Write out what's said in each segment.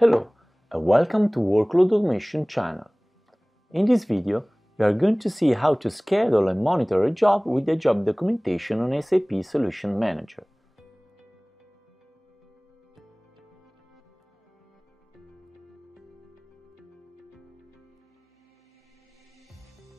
Hello and welcome to Workload Automation channel. In this video, we are going to see how to schedule and monitor a job with the job documentation on SAP Solution Manager.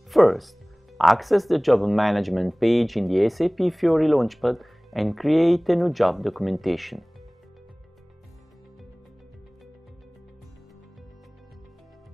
First, access the job management page in the SAP Fiori Launchpad and create a new job documentation.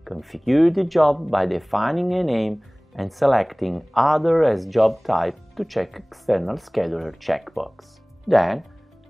Configure the job by defining a name and selecting Other as job type to check External Scheduler checkbox. Then,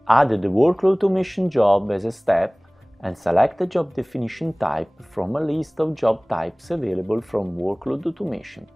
add the Workload Automation job as a step and select the job definition type from a list of job types available from Workload Automation,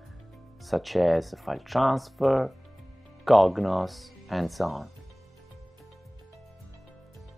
such as file transfer, Cognos, and so on.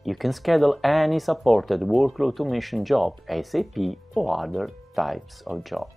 You can schedule any supported workload automation job, SAP or other types of job.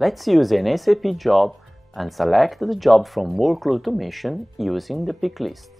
Let's use an SAP job and select the job from workload automation using the pick list.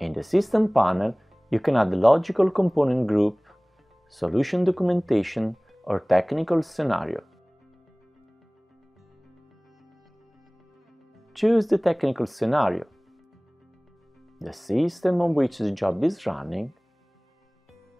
In the System panel, you can add logical component group, solution documentation, or technical scenario. Choose the technical scenario the system on which the job is running,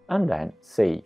and then save.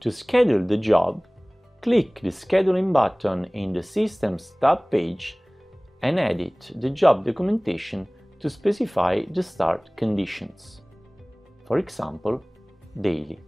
To schedule the job, click the Scheduling button in the Systems tab page and edit the job documentation to specify the start conditions. For example, daily.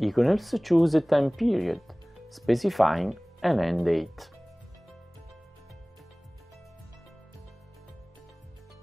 You can also choose a time period, specifying an end date.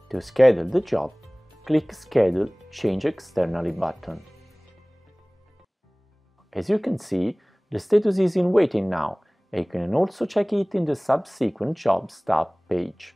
To schedule the job, click Schedule Change Externally button. As you can see, the status is in waiting now, and you can also check it in the Subsequent Jobs tab page.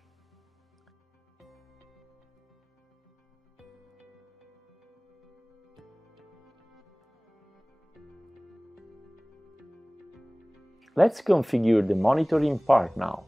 Let's configure the monitoring part now.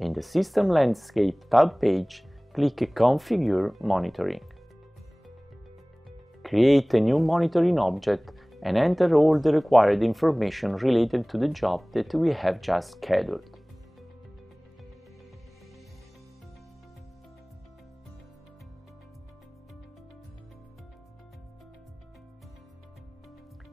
In the System Landscape tab page, click Configure Monitoring. Create a new monitoring object and enter all the required information related to the job that we have just scheduled.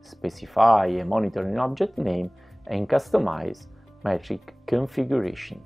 Specify a monitoring object name and customize metric configuration.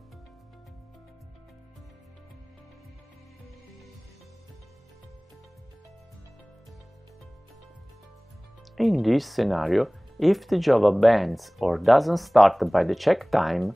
In this scenario, if the job abends or doesn't start by the check time,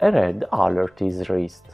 a red alert is raised.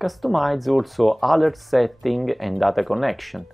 Customize also alert setting and data connection,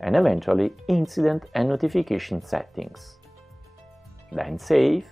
and eventually incident and notification settings then save,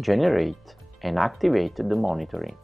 generate and activate the monitoring.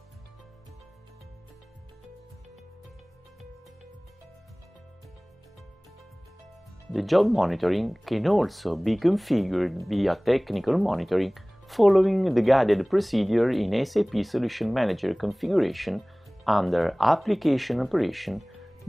The job monitoring can also be configured via technical monitoring following the guided procedure in SAP Solution Manager configuration under Application Operation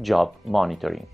Job Monitoring.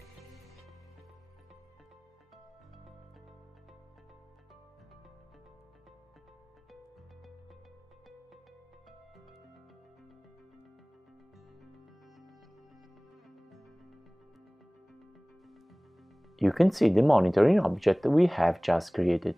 You can see the monitoring object we have just created.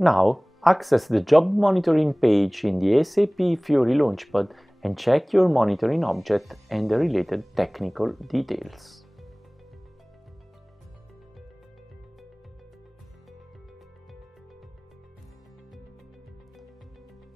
Now, access the job monitoring page in the SAP Fiori Launchpad and check your monitoring object and the related technical details.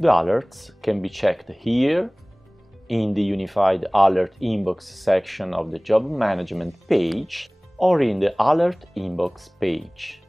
The alerts can be checked here in the Unified Alert Inbox section of the Job Management page or in the Alert Inbox page.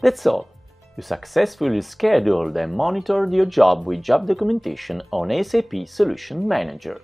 That's all. You successfully scheduled and monitored your job with job documentation on SAP Solution Manager.